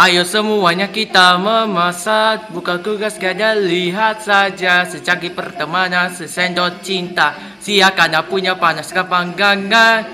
Ayo semuanya kita memasak. Buka tugas gada lihat saja. Secangkir pertemanan sesendok cinta. Siakan punya panas kepanggangan.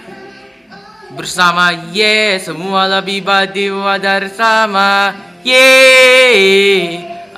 Bersama ye semua lebih baik dari sama Ye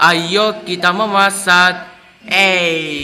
Ayo kita memasak. Eh